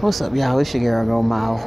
What's up, y'all? It's your girl, Goldmouth.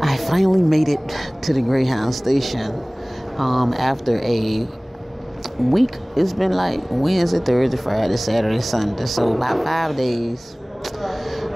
I finally made it to the Greyhound station um, after a week. It's been like Wednesday, Thursday, Friday, Saturday, Sunday. So about five days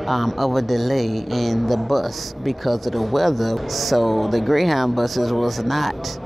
um, of a delay in the bus because of the weather. So the Greyhound buses was not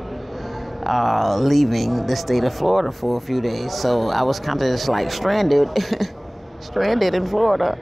uh, leaving the state of Florida for a few days. So I was kind of just like stranded, stranded in Florida.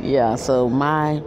Yeah, so my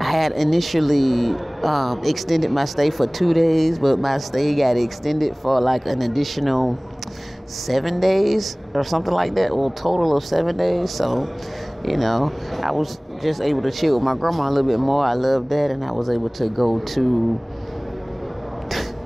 I had initially um, extended my stay for two days, but my stay got extended for like an additional seven days or something like that, well, total of seven days. So, you know, I was just able to chill with my grandma a little bit more. I loved that, and I was able to go to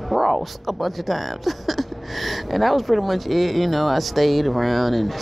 Ross a bunch of times, and that was pretty much it. You know, I stayed around and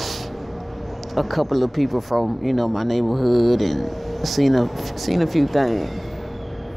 a couple of people from you know my neighborhood and seen a seen a few things.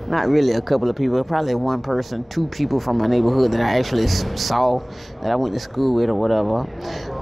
Not really a couple of people, probably one person, two people from my neighborhood that I actually saw that I went to school with or whatever.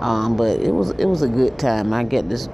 Um, but it was it was a good time. I get this,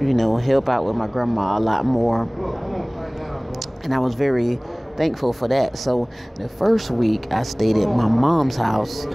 you know, help out with my grandma a lot more, and I was very thankful for that. So the first week I stayed at my mom's house.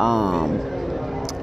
Um,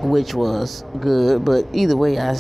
which was good, but either way, I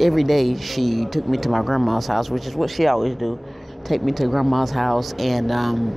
every day she took me to my grandma's house, which is what she always do. Take me to grandma's house and um,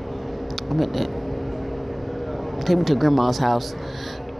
I meant to take me to grandma's house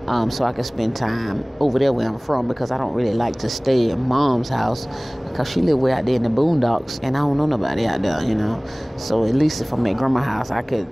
um, so I could spend time over there where I'm from because I don't really like to stay at mom's house because she live way out there in the boondocks and I don't know nobody out there, you know. So at least if I'm at grandma's house, I could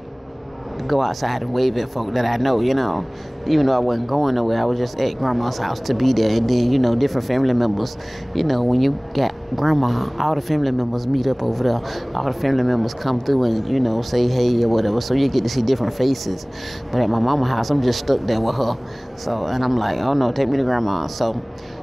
go outside and wave at folk that I know, you know. Even though I wasn't going nowhere, I was just at grandma's house to be there. And then, you know, different family members. You know, when you got grandma, all the family members meet up over there. All the family members come through and, you know, say hey or whatever. So you get to see different faces. But at my mama's house, I'm just stuck there with her. So, and I'm like, oh no, take me to grandma. So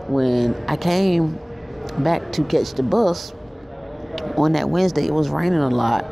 when I came back to catch the bus on that Wednesday, it was raining a lot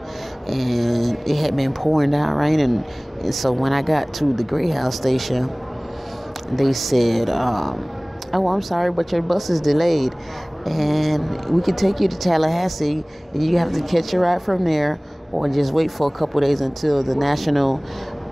and it had been pouring down rain and, and so when I got to the Greyhound station they said um, oh I'm sorry but your bus is delayed and we can take you to Tallahassee and you have to catch a ride from there or just wait for a couple days until the national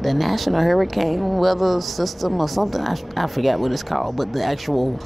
the national hurricane weather system or something I, I forgot what it's called but the actual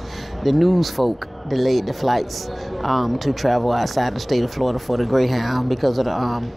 the news folk delayed the flights um, to travel outside the state of Florida for the Greyhound because of the um,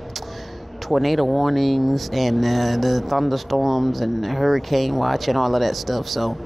tornado warnings and uh, the thunderstorms and the hurricane watch and all of that stuff. So,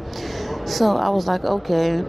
so I was like, okay.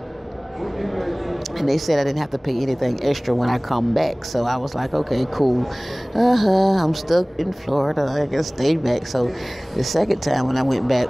And they said I didn't have to pay anything extra when I come back. So I was like, okay, cool. Uh huh. I'm stuck in Florida. I can stay back. So the second time when I went back,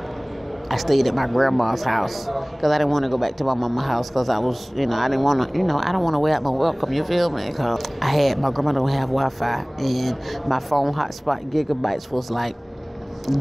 I stayed at my grandma's house because I didn't want to go back to my mama's house because I was, you know, I didn't want to, you know, I don't want to wear out my welcome. You feel me? Cause I had my grandma don't have Wi-Fi and my phone hotspot gigabytes was like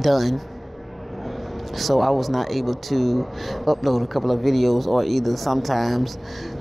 done. So I was not able to upload a couple of videos or either sometimes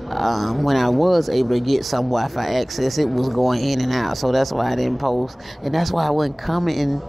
um, when I was able to get some Wi-Fi access, it was going in and out. So that's why I didn't post, and that's why I wasn't commenting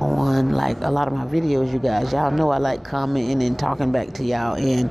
on like a lot of my videos, you guys. Y'all know I like commenting and talking back to y'all. And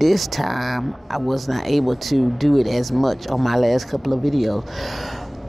this time I was not able to do it as much on my last couple of videos.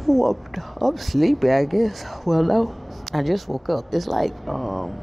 Ooh, I'm, I'm sleepy, I guess. Well, no, I just woke up. It's like, um,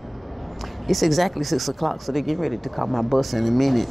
it's exactly six o'clock, so they get ready to call my bus in a minute.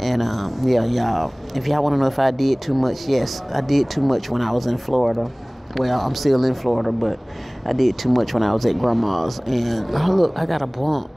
And um, yeah, y'all, if y'all want to know if I did too much, yes, I did too much when I was in Florida. Well, I'm still in Florida, but I did too much when I was at grandma's. And oh, look, I got a bump.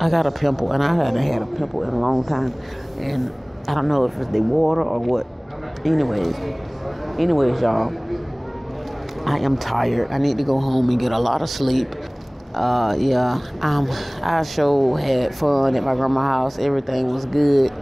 I got a pimple, and I hadn't had a pimple in a long time. And I don't know if it's the water or what. Anyways, anyways, y'all, I am tired. I need to go home and get a lot of sleep. Uh, yeah, um, I sure had fun at my grandma's house. Everything was good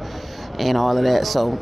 and all of that. So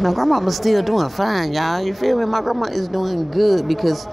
my grandma was still doing fine, y'all. You feel me? My grandma is doing good because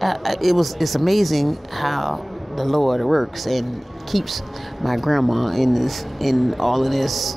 uh, it was. It's amazing how the Lord works and keeps my grandma in this, in all of this,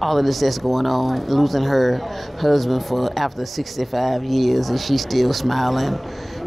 all of this that's going on. Losing her husband for after 65 years, and she's still smiling.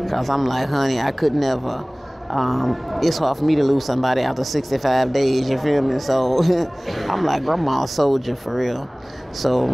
Cause I'm like, honey, I could never. Um, it's hard for me to lose somebody after 65 days. You feel me? So I'm like, grandma, soldier for real. So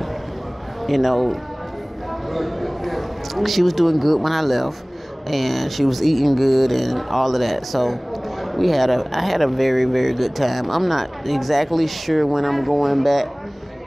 you know, she was doing good when I left. and she was eating good and all of that. So we had a I had a very very good time. I'm not exactly sure when I'm going back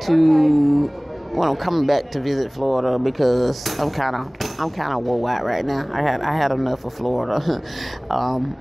to when I'm coming back to visit Florida because I'm kind of I'm kind of wore out right now. I had I had enough of Florida. um,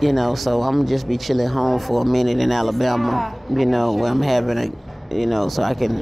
you know, so I'm just be chilling home for a minute in Alabama. You know, where I'm having a you know, so I can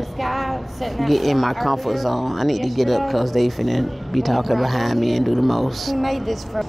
get in my comfort zone. I need to get up because they finna be talking behind me and do the most. He made this for.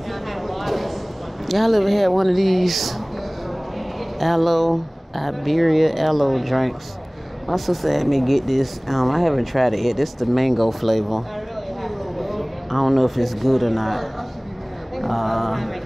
Y'all ever had one of these aloe, Iberia aloe drinks? My sister had me get this. Um, I haven't tried it yet. This is the mango flavor. I don't know if it's good or not. Uh,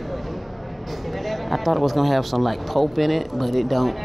I thought it was gonna have some like pulp in it, but it don't.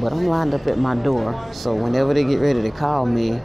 But I'm lined up at my door, so whenever they get ready to call me,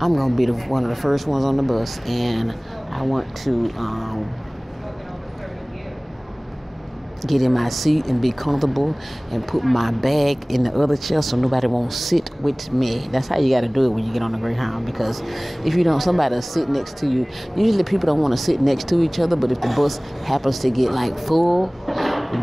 I'm gonna be the, one of the first ones on the bus, and I want to um, get in my seat and be comfortable, and put my bag in the other chair so nobody won't sit with me. That's how you got to do it when you get on the Greyhound, because if you don't, somebody will sit next to you. Usually people don't want to sit next to each other, but if the bus happens to get like full,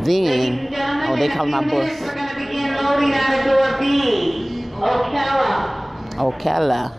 then oh they call my bus. We're going to begin loading out of door B. Ocala. Ocala.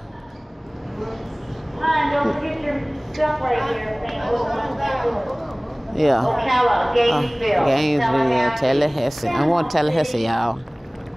Hon, don't forget your stuff right here. Yeah. Ocala, Uh, Gainesville. Gainesville, Tallahassee. I want Tallahassee, y'all.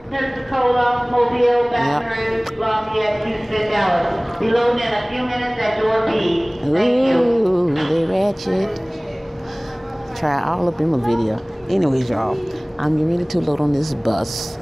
Pensacola, Mobile, Baton Rouge, Lafayette, Houston, Dallas. Be loading in a few minutes at door B. Thank you. Ooh, they ratchet. Try all up in my video. Anyways, y'all, I'm getting ready to load on this bus.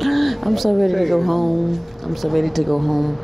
I'm so ready to go home. I'm so ready to go home.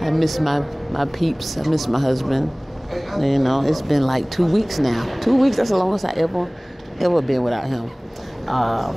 I miss my my peeps. I miss my husband. You know, it's been like two weeks now. Two weeks. That's the longest I ever ever been without him. Uh,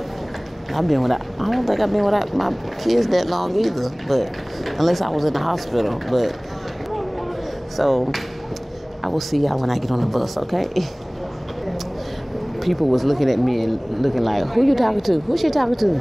I've been without. I don't think I've been without my kids that long either. But unless I was in the hospital. But so I will see y'all when I get on the bus. Okay. People was looking at me and looking like, "Who you talking to? Who she talking to?"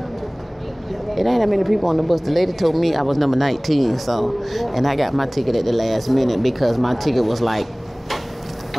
It ain't that many people on the bus. The lady told me I was number 19, so and I got my ticket at the last minute because my ticket was like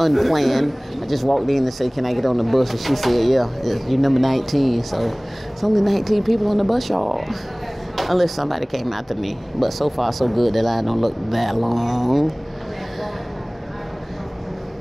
unplanned. I just walked in and said, "Can I get on the bus?" And she said, "Yeah, you're number 19." So it's only 19 people on the bus, y'all. Unless somebody came after me. But so far, so good. The line don't look that long.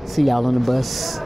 See y'all on the bus.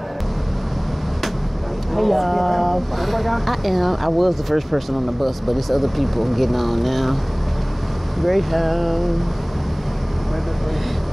Hey y'all. I am. I was the first person on the bus, but it's other people getting on now. Greyhound.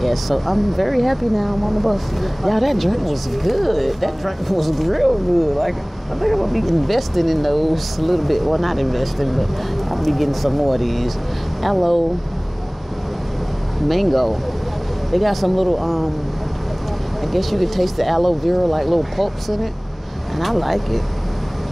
Yeah, so I'm very happy now. I'm on the bus. Y'all, that drink was good. That drink was real good. Like, I think I'm gonna be investing in those a little bit. Well, not investing, but I'll be getting some more of these. Aloe mango. They got some little um. I guess you could taste the aloe vera, like little pulps in it, and I like it.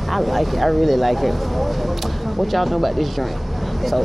I like it. I really like it. What y'all know about this drink? So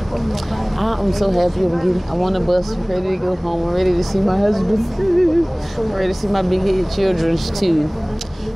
I'm so happy I'm getting. I'm on the bus, ready to go home. I'm ready to see my husband. I'm ready to see my big head children too,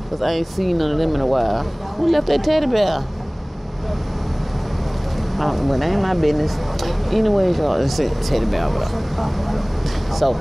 cause I ain't seen none of them in a while. Who left that teddy bear? Um, well, that ain't my business. Anyways, y'all, it's a teddy bear. So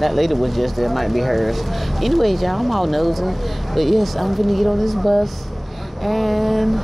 that lady was just there, might be hers. Anyways, y'all, I'm all nosing. But yes, I'm gonna get on this bus and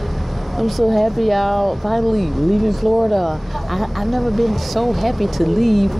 I'm so happy y'all finally leaving Florida. I, I've never been so happy to leave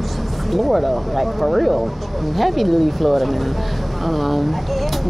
Florida, like for real. I'm happy to leave Florida now. Um,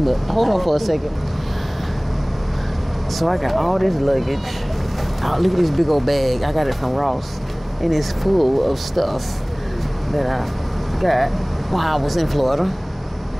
but hold on for a second. So I got all this luggage. Oh, look at this big old bag. I got it from Ross. And it's full of stuff that I got while I was in Florida.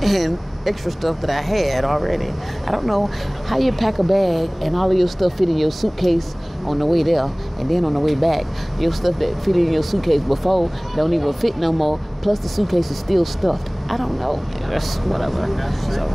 And extra stuff that I had already. I don't know how you pack a bag and all of your stuff fit in your suitcase on the way there and then on the way back. Your stuff that fit in your suitcase before don't even fit no more. Plus the suitcase is still stuffed. I don't know. That's whatever. So,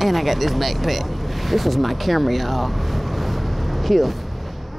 and I got this backpack. This was my camera, y'all. Here.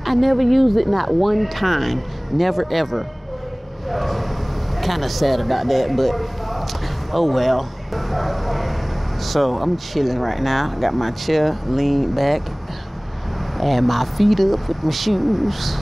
I never used it not one time. Never ever. Kind of sad about that, but oh well. So I'm chilling right now. I got my chair leaned back and my feet up with my shoes.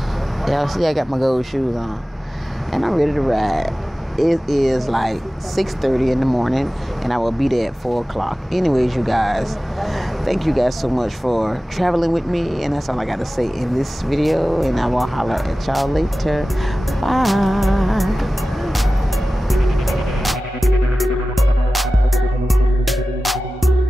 Y'all see I got my gold shoes on. And I'm ready to ride. it is like 6.30 in the morning and I will be there at 4 o'clock. Anyways, you guys, thank you guys so much for traveling with me. And that's all I got to say in this video. And I will holler at y'all later. Bye.